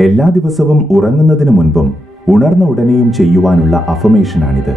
എല്ലാ ദിവസവും ഉറങ്ങുന്നതിന് മുൻപും ഉണർന്ന ഉടനെയും ചെയ്യുവാനുള്ള അഫമേഷനാണിത്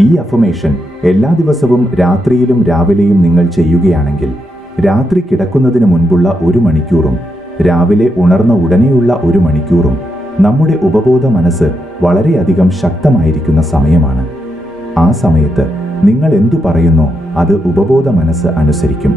ഈ അഫമേഷൻ എല്ലാ ദിവസവും രാത്രിയിലും രാവിലെയും നിങ്ങൾ ചെയ്യുകയാണെങ്കിൽ രാത്രി കിടക്കുന്നതിന് മുൻപുള്ള ഒരു മണിക്കൂറും രാവിലെ ഉണർന്ന ഉടനെയുള്ള ഒരു മണിക്കൂറും നമ്മുടെ ഉപബോധ മനസ്സ് വളരെയധികം ശക്തമായിരിക്കുന്ന സമയമാണ്. ആ സമയത്ത് നിങ്ങൾ എന്തു പറയുന്നോ അത് ഉപബോധ മനസ്സ് അനുസരിക്കും.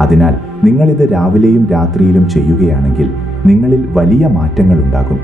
അതിനാൽ നിങ്ങളിത് രാവിലെയും രാത്രിയിലും ചെയ്യുകയാണെങ്കിൽ നിങ്ങളിൽ വലിയ മാറ്റങ്ങൾ ഉണ്ടാകും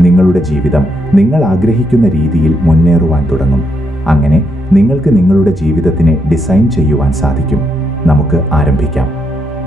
നിങ്ങളുടെ ജീവിതം നിങ്ങൾ ആഗ്രഹിക്കുന്ന രീതിയിൽ മുന്നേറുവാൻ തുടങ്ങും. അങ്ങനെ നിങ്ങൾക്ക് നിങ്ങളുടെ ജീവിതത്തിനെ ഡിസൈൻ ചെയ്യുവാൻ സാധിക്കും. നമുക്ക് ആരംഭിക്കാം.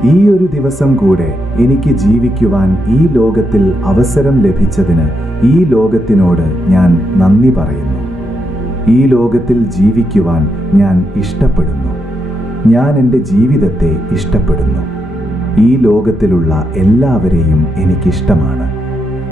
ഈ ഒരു ദിവസം കൂടെ എനിക്ക് ജീവിക്കുവാൻ ഈ ലോകത്തിൽ അവസരം ലഭിച്ചതിന് ഈ ലോകത്തിനോട് ഞാൻ നന്ദി പറയുന്നു. ഈ ലോകത്തിൽ ജീവിക്കുവാൻ ഞാൻ ഇഷ്ടപ്പെടുന്നു. ഞാൻ എന്റെ ജീവിതത്തെ ഇഷ്ടപ്പെടുന്നു. ഈ ലോകത്തിലുള്ള എല്ലാവരെയും എനിക്കിഷ്ടമാണ്.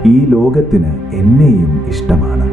ഈ ലോകത്തിന് എന്നെയും ഇഷ്ടമാണ്.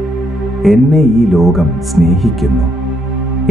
എന്നെ ഈ ലോകം സ്നേഹിക്കുന്നു.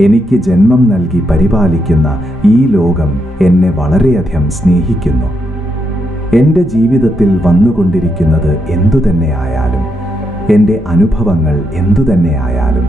എനിക്ക് ജന്മം നൽകി പരിപാലിക്കുന്ന ഈ ലോകം എന്നെ വളരെയധികം സ്നേഹിക്കുന്നു. എന്റെ ജീവിതത്തിൽ വന്നുകൊണ്ടിരിക്കുന്നത് എന്തു തന്നെയായാലും എന്റെ അനുഭവങ്ങൾ എന്തു തന്നെയായാലും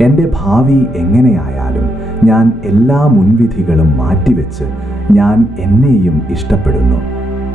എന്റെ ഭാവി എങ്ങനെയായാലും ഞാൻ എല്ലാ മുൻവിധികളും മാറ്റിവെച്ച് ഞാൻ എന്നെയും ഇഷ്ടപ്പെടുന്നു.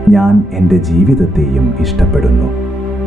ഞാൻ എന്റെ ജീവിതത്തെയും ഇഷ്ടപ്പെടുന്നു.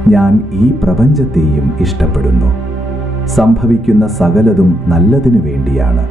ഞാൻ ഈ പ്രപഞ്ചത്തെയും ഇഷ്ടപ്പെടുന്നു. സംഭവിക്കുന്ന സകലതും നല്ലതിനു വേണ്ടിയാണ്.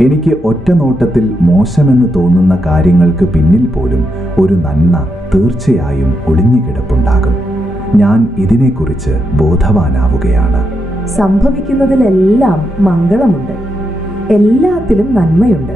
എനിക്ക് ഒറ്റ നോട്ടത്തിൽ മോശമെന്ന് തോന്നുന്ന കാര്യങ്ങൾക്ക് പിന്നിൽ പോലും ഒരു നന്മ തീർച്ചയായും ഒളിഞ്ഞുകിടപ്പുണ്ടാകും. ഞാൻ ഇതിനെക്കുറിച്ച് ബോധവാനാവുകയാണ്. സംഭവിക്കുന്നതിലെല്ലാം മംഗളമുണ്ട്. എല്ലാത്തിലും നന്മയുണ്ട്.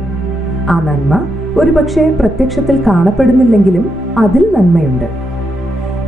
ആ നന്മ ഒരുപക്ഷെ പ്രത്യക്ഷത്തിൽ കാണപ്പെടുന്നില്ലെങ്കിലും അതിൽ നന്മയുണ്ട്.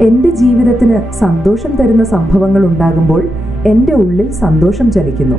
എന്റെ ജീവിതത്തിന് സന്തോഷം തരുന്ന സംഭവങ്ങൾ ഉണ്ടാകുമ്പോൾ എന്റെ ഉള്ളിൽ സന്തോഷം ചലിക്കുന്നു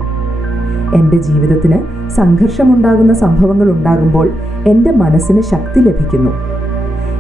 എന്റെ ജീവിതത്തിന് സംഘർഷമുണ്ടാകുന്ന സംഭവങ്ങൾ ഉണ്ടാകുമ്പോൾ എന്റെ മനസ്സിന് ശക്തി ലഭിക്കുന്നു.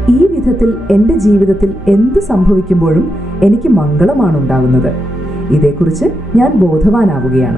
ഈ വിധത്തിൽ എന്റെ ജീവിതത്തിൽ എന്ത് സംഭവിക്കുമ്പോഴും എനിക്ക് മംഗളമാണ് ഉണ്ടാകുന്നത് ഇതേക്കുറിച്ച് ഞാൻ ബോധവാനാവുകയാണ്.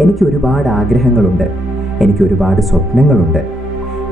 എനിക്ക് ഒരുപാട് ആഗ്രഹങ്ങളുണ്ട്. എനിക്ക് ഒരുപാട് സ്വപ്നങ്ങളുണ്ട്.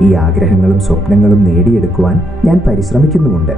ഈ ആഗ്രഹങ്ങളും സ്വപ്നങ്ങളും നേടിയെടുക്കുവാൻ ഞാൻ പരിശ്രമിക്കുന്നുമുണ്ട്.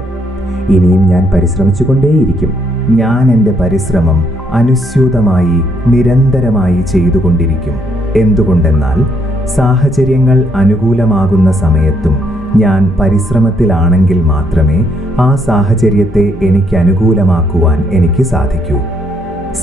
ഇനിയും ഞാൻ പരിശ്രമിച്ചുകൊണ്ടേയിരിക്കും. ഞാൻ എന്റെ പരിശ്രമം അനുസ്യൂതമായി നിരന്തരമായി ചെയ്തുകൊണ്ടിരിക്കും. എന്തുകൊണ്ടെന്നാൽ സാഹചര്യങ്ങൾ അനുകൂലമാകുന്ന സമയത്തും ഞാൻ പരിശ്രമത്തിലാണെങ്കിൽ മാത്രമേ ആ സാഹചര്യത്തെ എനിക്ക് അനുകൂലമാക്കുവാൻ എനിക്ക് സാധിക്കൂ.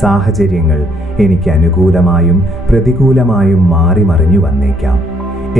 സാഹചര്യങ്ങൾ എനിക്ക് അനുകൂലമായും പ്രതികൂലമായും മാറി മറിഞ്ഞു വന്നേക്കാം.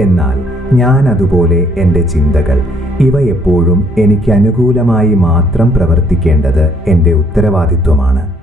എന്നാൽ ഞാൻ അതുപോലെ എന്റെ ചിന്തകൾ ഇവ എപ്പോഴും എനിക്ക് അനുകൂലമായി മാത്രം പ്രവർത്തിക്കേണ്ടത് എന്റെ ഉത്തരവാദിത്വമാണ്.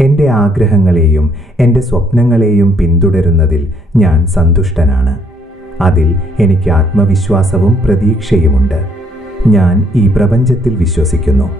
എന്റെ ആഗ്രഹങ്ങളെയും എന്റെ സ്വപ്നങ്ങളെയും പിന്തുടരുന്നതിൽ ഞാൻ സന്തുഷ്ടനാണ്. അതിൽ എനിക്ക് ആത്മവിശ്വാസവും പ്രതീക്ഷയുമുണ്ട്. ഞാൻ ഈ പ്രപഞ്ചത്തിൽ വിശ്വസിക്കുന്നു.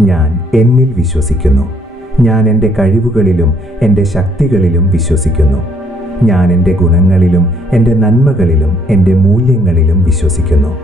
ഞാൻ എന്നിൽ വിശ്വസിക്കുന്നു. ഞാൻ എന്റെ കഴിവുകളിലും എന്റെ ശക്തികളിലും വിശ്വസിക്കുന്നു. ഞാൻ എന്റെ ഗുണങ്ങളിലും എന്റെ നന്മകളിലും എന്റെ മൂല്യങ്ങളിലും വിശ്വസിക്കുന്നു.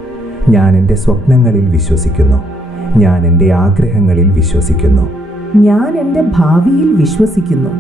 ഞാൻ എന്റെ സ്വപ്നങ്ങളിൽ വിശ്വസിക്കുന്നു. ഞാൻ എന്റെ ആഗ്രഹങ്ങളിൽ വിശ്വസിക്കുന്നു. ഞാൻ എന്റെ ഭാവിയിൽ വിശ്വസിക്കുന്നു.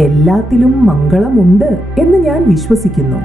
എല്ലാത്തിലും മംഗളമുണ്ട് എന്ന് ഞാൻ വിശ്വസിക്കുന്നു.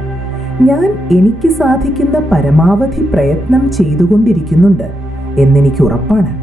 ഞാൻ എനിക്ക് സാധിക്കുന്ന പരമാവധി പ്രയത്നം ചെയ്തുകൊണ്ടിരിക്കുന്നുണ്ട് എന്നെനിക്ക് ഉറപ്പാണ്.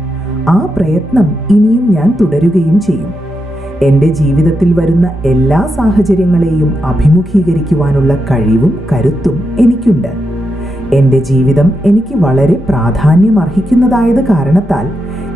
ആ പ്രയത്നം ഇനിയും ഞാൻ തുടരുകയും ചെയ്യും. എന്റെ ജീവിതത്തിൽ വരുന്ന എല്ലാ സാഹചര്യങ്ങളെയും അഭിമുഖീകരിക്കുവാനുള്ള കഴിവും കരുത്തും എനിക്കുണ്ട്. എന്റെ ജീവിതം എനിക്ക് വളരെ പ്രാധാന്യം അർഹിക്കുന്നതായത് കാരണത്താൽ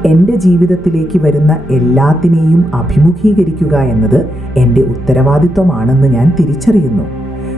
എന്റെ ജീവിതത്തിലേക്ക് വരുന്ന എല്ലാത്തിനെയും അഭിമുഖീകരിക്കുക എന്നത് എന്റെ ഉത്തരവാദിത്വമാണെന്ന് ഞാൻ തിരിച്ചറിയുന്നു.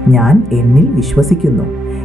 ഞാൻ എന്നിൽ വിശ്വസിക്കുന്നു.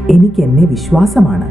എനിക്ക് എന്നെ വിശ്വാസമാണ്.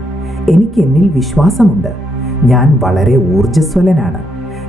എനിക്ക് എന്നിൽ വിശ്വാസമുണ്ട്. ഞാൻ വളരെ ഊർജസ്വലനാണ്.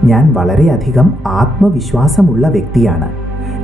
ഞാൻ വളരെയധികം ആത്മവിശ്വാസമുള്ള വ്യക്തിയാണ്.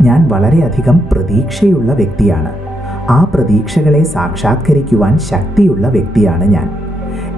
ഞാൻ വളരെയധികം പ്രതീക്ഷയുള്ള വ്യക്തിയാണ്. ആ പ്രതീക്ഷകളെ സാക്ഷാത്കരിക്കുവാൻ ശക്തിയുള്ള വ്യക്തിയാണ് ഞാൻ.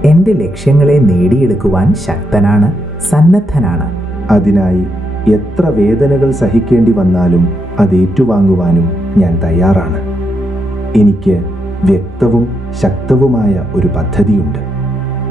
എന്റെ ലക്ഷ്യങ്ങളെ നേടിയെടുക്കുവാൻ ശക്തനാണ് സന്നദ്ധനാണ്. അതിനായി എത്ര വേദനകൾ സഹിക്കേണ്ടി വന്നാലും അത് ഏറ്റുവാങ്ങുവാനും ഞാൻ തയ്യാറാണ്. എനിക്ക് വ്യക്തവും ശക്തവുമായ ഒരു പദ്ധതിയുണ്ട്.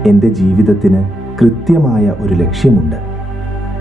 എന്റെ ജീവിതത്തിന് കൃത്യമായ ഒരു ലക്ഷ്യമുണ്ട്.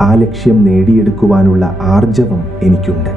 ആ ലക്ഷ്യം നേടിയെടുക്കുവാനുള്ള ആർജവം എനിക്കുണ്ട്.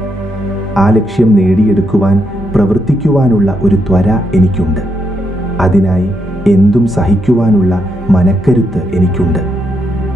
ആ ലക്ഷ്യം നേടിയെടുക്കുവാൻ പ്രവർത്തിക്കുവാനുള്ള ഒരു ത്വര എനിക്കുണ്ട്. അതിനായി എന്തും സഹിക്കുവാനുള്ള മനക്കരുത്ത് എനിക്കുണ്ട്.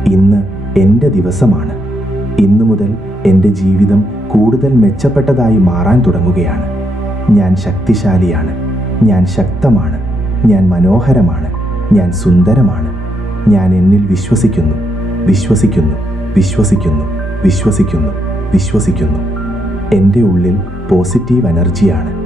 ഇന്ന് എന്റെ ദിവസമാണ്. ഇന്നു മുതൽ എന്റെ ജീവിതം കൂടുതൽ മെച്ചപ്പെട്ടതായി മാറാൻ തുടങ്ങുകയാണ്. ഞാൻ ശക്തിശാലിയാണ്. ഞാൻ ശക്തമാണ്. ഞാൻ മനോഹരമാണ്. ഞാൻ സുന്ദരമാണ്. ഞാൻ എന്നിൽ വിശ്വസിക്കുന്നു. വിശ്വസിക്കുന്നു. വിശ്വസിക്കുന്നു. വിശ്വസിക്കുന്നു. വിശ്വസിക്കുന്നു. എന്റെ ഉള്ളിൽ പോസിറ്റീവ് എനർജിയാണ്.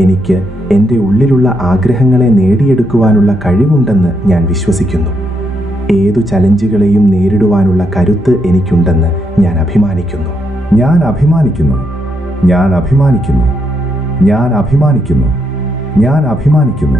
എനിക്ക് എന്റെ ഉള്ളിലുള്ള ആഗ്രഹങ്ങളെ നേടിയെടുക്കുവാനുള്ള കഴിവുണ്ടെന്ന് ഞാൻ വിശ്വസിക്കുന്നു. ഏതു ചലഞ്ചുകളെയും നേരിടുവാനുള്ള കരുത്ത് എനിക്കുണ്ടെന്ന് ഞാൻ അഭിമാനിക്കുന്നു. ഞാൻ അഭിമാനിക്കുന്നു. ഞാൻ അഭിമാനിക്കുന്നു. ഞാൻ അഭിമാനിക്കുന്നു. ഞാൻ അഭിമാനിക്കുന്നു.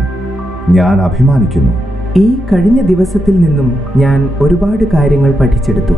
ഞാൻ അഭിമാനിക്കുന്നു. ഈ കഴിഞ്ഞ ദിവസത്തിൽ നിന്നും ഞാൻ ഒരുപാട് കാര്യങ്ങൾ പഠിച്ചെടുത്തു.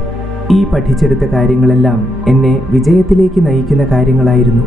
ഈ പഠിച്ചെടുത്ത കാര്യങ്ങളെല്ലാം എന്നെ വിജയത്തിലേക്ക് നയിക്കുന്ന കാര്യങ്ങളായിരുന്നു.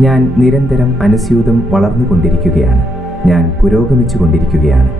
ഞാൻ നിരന്തരം അനുസ്യൂതം വളർന്നുകൊണ്ടിരിക്കുകയാണ് ഞാൻ പുരോഗമിച്ചുകൊണ്ടിരിക്കുകയാണ്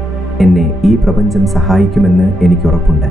എന്നെ ഈ പ്രപഞ്ചം സഹായിക്കുമെന്ന് എനിക്കുറപ്പുണ്ട്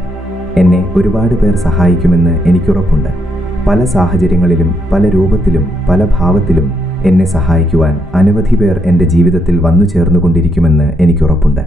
എന്നെ ഒരുപാട് പേർ സഹായിക്കുമെന്ന് എനിക്കുറപ്പുണ്ട് പല സാഹചര്യങ്ങളിലും പല രൂപത്തിലും പല ഭാവത്തിലും എന്നെ സഹായിക്കുവാൻ അനവധി പേർ എന്റെ ജീവിതത്തിൽ വന്നു ചേർന്നുകൊണ്ടിരിക്കുമെന്ന് എനിക്കുറപ്പുണ്ട്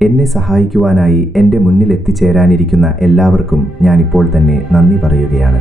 എന്നെ സഹായിക്കുവാനായി എന്റെ മുന്നിൽ എത്തിച്ചേരാനിരിക്കുന്ന എല്ലാവർക്കും ഞാനിപ്പോൾ തന്നെ നന്ദി പറയുകയാണ്.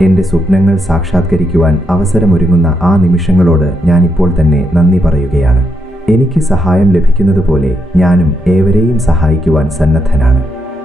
എന്റെ സ്വപ്നങ്ങൾ സാക്ഷാത്കരിക്കുവാൻ അവസരമൊരുങ്ങുന്ന ആ നിമിഷങ്ങളോട് ഞാനിപ്പോൾ തന്നെ നന്ദി പറയുകയാണ്. എനിക്ക് സഹായം ലഭിക്കുന്നതുപോലെ ഞാനും ഏവരെയും സഹായിക്കുവാൻ സന്നദ്ധനാണ്.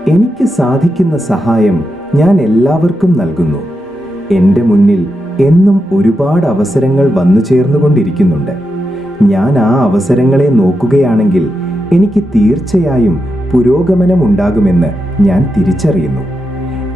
എനിക്ക് സാധിക്കുന്ന സഹായം ഞാൻ എല്ലാവർക്കും നൽകുന്നു. എന്റെ മുന്നിൽ എന്നും ഒരുപാട് അവസരങ്ങൾ വന്നു ചേർന്നുകൊണ്ടിരിക്കുന്നുണ്ട് ഞാൻ ആ അവസരങ്ങളെ നോക്കുകയാണെങ്കിൽ എനിക്ക് തീർച്ചയായും പുരോഗമനമുണ്ടാകുമെന്ന് ഞാൻ തിരിച്ചറിയുന്നു.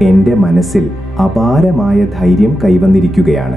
എന്റെ മനസ്സിൽ അപാരമായ ധൈര്യം കൈവന്നിരിക്കുകയാണ്.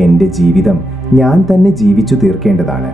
എന്റെ ജീവിതം ഞാൻ തന്നെ ജീവിച്ചു തീർക്കേണ്ടതാണ്.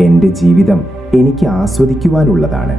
എന്റെ ജീവിതം എനിക്ക് ആസ്വദിക്കുവാനുള്ളതാണ്.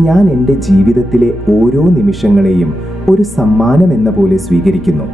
ഞാൻ എന്റെ ജീവിതത്തിലെ ഓരോ നിമിഷങ്ങളെയും ഒരു സമ്മാനം എന്ന പോലെ സ്വീകരിക്കുന്നു.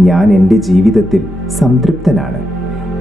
ഞാൻ എന്റെ ജീവിതത്തിൽ സംതൃപ്തനാണ്.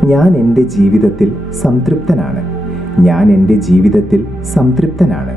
ഞാൻ എന്റെ ജീവിതത്തിൽ സംതൃപ്തനാണ്. ഞാൻ എന്റെ ജീവിതത്തിൽ സംതൃപ്തനാണ്.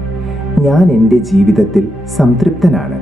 ഞാൻ എന്റെ ജീവിതത്തിൽ സംതൃപ്തനാണ്.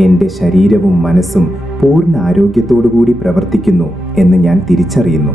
എന്റെ ശരീരവും മനസ്സും പൂർണ ആരോഗ്യത്തോടുകൂടി പ്രവർത്തിക്കുന്നു എന്ന് ഞാൻ തിരിച്ചറിയുന്നു.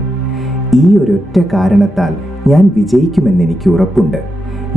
ഈ ഒരൊറ്റ കാരണത്താൽ ഞാൻ വിജയിക്കുമെന്ന് എനിക്ക് ഉറപ്പുണ്ട്.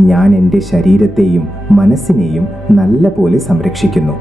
ഞാൻ എന്റെ ശരീരത്തെയും മനസ്സിനെയും നല്ല പോലെ സംരക്ഷിക്കുന്നു.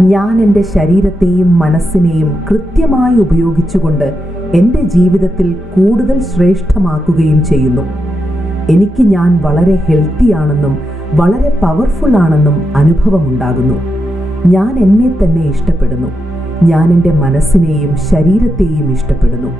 ഞാൻ എന്റെ ശരീരത്തെയും മനസ്സിനെയും കൃത്യമായി ഉപയോഗിച്ചുകൊണ്ട് എന്റെ ജീവിതത്തിൽ കൂടുതൽ ശ്രേഷ്ഠമാക്കുകയും ചെയ്യുന്നു. എനിക്ക് ഞാൻ വളരെ ഹെൽത്തി ആണെന്നും വളരെ പവർഫുൾ ആണെന്നും അനുഭവമുണ്ടാകുന്നു. ഞാൻ എന്നെ തന്നെ ഇഷ്ടപ്പെടുന്നു. ഞാൻ എന്റെ മനസ്സിനെയും ശരീരത്തെയും ഇഷ്ടപ്പെടുന്നു.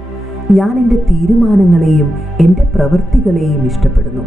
ഞാൻ എന്റെ തീരുമാനങ്ങളെയും എന്റെ പ്രവൃത്തികളെയും ഇഷ്ടപ്പെടുന്നു.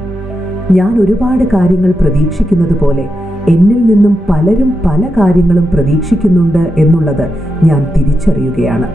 ഞാൻ ഒരുപാട് കാര്യങ്ങൾ പ്രതീക്ഷിക്കുന്നത് പോലെ എന്നിൽ നിന്നും പലരും പല കാര്യങ്ങളും പ്രതീക്ഷിക്കുന്നുണ്ട് എന്നുള്ളത് ഞാൻ തിരിച്ചറിയുകയാണ്.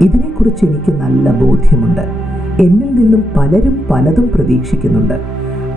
ഇതിനെക്കുറിച്ച് എനിക്ക് നല്ല ബോധ്യമുണ്ട്. എന്നിൽ നിന്നും പലരും പലതും പ്രതീക്ഷിക്കുന്നുണ്ട്.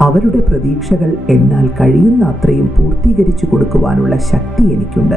അവരുടെ പ്രതീക്ഷകൾ എന്നാൽ കഴിയുന്ന അത്രയും പൂർത്തീകരിച്ചു കൊടുക്കുവാനുള്ള ശക്തി എനിക്കുണ്ട്.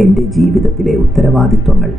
എന്റെ ജീവിതത്തിലെ ഉത്തരവാദിത്വങ്ങൾ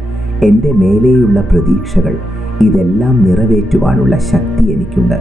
എന്റെ മേലെയുള്ള പ്രതീക്ഷകൾ ഇതെല്ലാം നിറവേറ്റുവാനുള്ള ശക്തി എനിക്കുണ്ട്.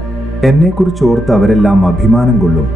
എന്നെക്കുറിച്ച് ഓർത്ത് അവരെല്ലാം അഭിമാനം കൊള്ളും.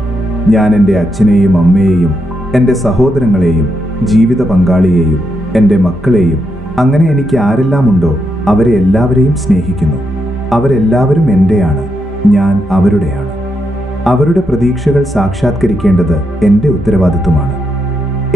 ഞാൻ എന്റെ അച്ഛനെയും അമ്മയെയും എന്റെ സഹോദരങ്ങളെയും ജീവിത പങ്കാളിയെയും എന്റെ മക്കളെയും അങ്ങനെ എനിക്ക് ആരെല്ലാം ഉണ്ടോ അവരെ എല്ലാവരെയും സ്നേഹിക്കുന്നു. അവരെല്ലാവരും എന്റെയാണ് ഞാൻ അവരുടെയാണ്. അവരുടെ പ്രതീക്ഷകൾ സാക്ഷാത്കരിക്കേണ്ടത് എന്റെ ഉത്തരവാദിത്വമാണ്.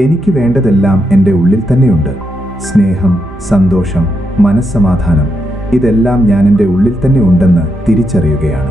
എനിക്ക് വേണ്ടതെല്ലാം എന്റെ ഉള്ളിൽ തന്നെയുണ്ട്. സ്നേഹം സന്തോഷം മനസ്സമാധാനം ഇതെല്ലാം ഞാൻ എന്റെ ഉള്ളിൽ തന്നെ ഉണ്ടെന്ന് തിരിച്ചറിയുകയാണ്.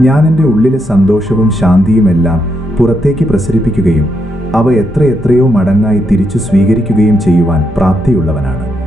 ഞാൻ എന്റെ ഉള്ളിലെ സന്തോഷവും ശാന്തിയുമെല്ലാം പുറത്തേക്ക് പ്രസരിപ്പിക്കുകയും അവ എത്രയെത്രയോ മടങ്ങായി തിരിച്ചു സ്വീകരിക്കുകയും ചെയ്യുവാൻ പ്രാപ്തിയുള്ളവനാണ്.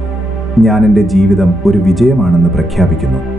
ഞാൻ എന്റെ ജീവിതം ഒരു വിജയമാണെന്ന് പ്രഖ്യാപിക്കുന്നു.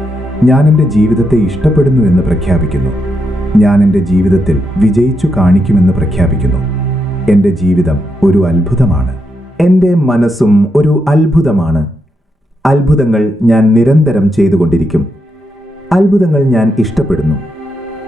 ഞാൻ എന്റെ ജീവിതത്തെ ഇഷ്ടപ്പെടുന്നു എന്ന് പ്രഖ്യാപിക്കുന്നു. ഞാൻ എന്റെ ജീവിതത്തിൽ വിജയിച്ചു കാണിക്കുമെന്ന് പ്രഖ്യാപിക്കുന്നു. എന്റെ ജീവിതം ഒരു അത്ഭുതമാണ്. എന്റെ മനസ്സും ഒരു അത്ഭുതമാണ്. അത്ഭുതങ്ങൾ ഞാൻ നിരന്തരം ചെയ്തുകൊണ്ടിരിക്കും. അത്ഭുതങ്ങൾ ഞാൻ ഇഷ്ടപ്പെടുന്നു.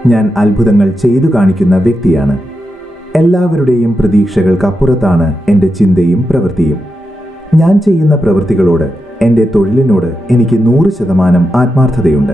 ഞാൻ അത്ഭുതങ്ങൾ ചെയ്തു കാണിക്കുന്ന വ്യക്തിയാണ്. എല്ലാവരുടെയും പ്രതീക്ഷകൾക്കപ്പുറത്താണ് എന്റെ ചിന്തയും പ്രവൃത്തിയും. ഞാൻ ചെയ്യുന്ന പ്രവൃത്തികളോട് എന്റെ തൊഴിലിനോട് എനിക്ക് നൂറ് ശതമാനം ആത്മാർത്ഥതയുണ്ട്.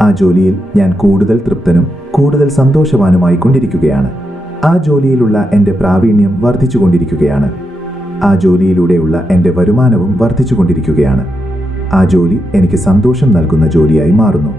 ആ ജോലിയിൽ ഞാൻ കൂടുതൽ തൃപ്തനും കൂടുതൽ സന്തോഷവാനുമായി കൊണ്ടിരിക്കുകയാണ്. ആ ജോലിയിലുള്ള എന്റെ പ്രാവീണ്യം വർദ്ധിച്ചുകൊണ്ടിരിക്കുകയാണ് ആ ജോലിയിലൂടെയുള്ള എന്റെ വരുമാനവും വർദ്ധിച്ചുകൊണ്ടിരിക്കുകയാണ് ആ ജോലി എനിക്ക് സന്തോഷം നൽകുന്ന ജോലിയായി മാറുന്നു.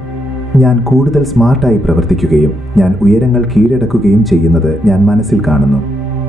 ഞാൻ കൂടുതൽ സ്മാർട്ടായി പ്രവർത്തിക്കുകയും ഞാൻ ഉയരങ്ങൾ കീഴടക്കുകയും ചെയ്യുന്നത് ഞാൻ മനസ്സിൽ കാണുന്നു.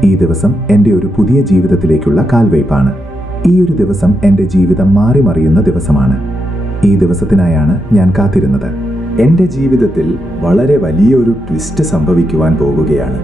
ഈ ദിവസം എന്റെ ഒരു പുതിയ ജീവിതത്തിലേക്കുള്ള കാൽവയ്പാണ് ഈ ഒരു ദിവസം എന്റെ ജീവിതം മാറി മറിയുന്ന ദിവസമാണ്. ഈ ദിവസത്തിനായാണ് ഞാൻ കാത്തിരുന്നത്. എന്റെ ജീവിതത്തിൽ വളരെ വലിയൊരു ട്വിസ്റ്റ് സംഭവിക്കുവാൻ പോകുകയാണ്.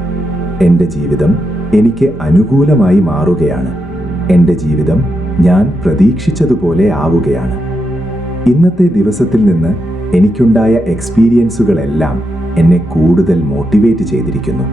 എന്റെ ജീവിതം എനിക്ക് അനുകൂലമായി മാറുകയാണ്. എന്റെ ജീവിതം ഞാൻ പ്രതീക്ഷിച്ചതുപോലെ ആവുകയാണ്. ഇന്നത്തെ ദിവസത്തിൽ നിന്ന് എനിക്കുണ്ടായ എക്സ്പീരിയൻസുകളെല്ലാം എന്നെ കൂടുതൽ മോട്ടിവേറ്റ് ചെയ്തിരിക്കുന്നു.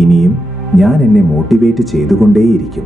ഇനിയും ഞാൻ എന്നെ മോട്ടിവേറ്റ് ചെയ്തുകൊണ്ടേയിരിക്കും.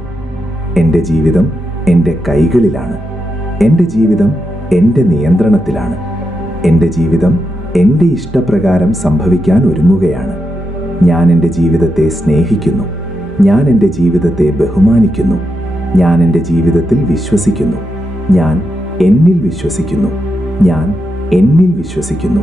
എന്റെ ജീവിതം എന്റെ കൈകളിലാണ്. എന്റെ ജീവിതം എന്റെ നിയന്ത്രണത്തിലാണ്. എന്റെ ജീവിതം എന്റെ ഇഷ്ടപ്രകാരം സംഭവിക്കാൻ ഒരുങ്ങുകയാണ്. ഞാൻ എന്റെ ജീവിതത്തെ സ്നേഹിക്കുന്നു. ഞാൻ എന്റെ ജീവിതത്തെ ബഹുമാനിക്കുന്നു. ഞാൻ എന്റെ ജീവിതത്തിൽ വിശ്വസിക്കുന്നു. ഞാൻ എന്നിൽ വിശ്വസിക്കുന്നു. ഞാൻ എന്നിൽ വിശ്വസിക്കുന്നു.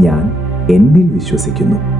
ഞാൻ എന്നിൽ വിശ്വസിക്കുന്നു.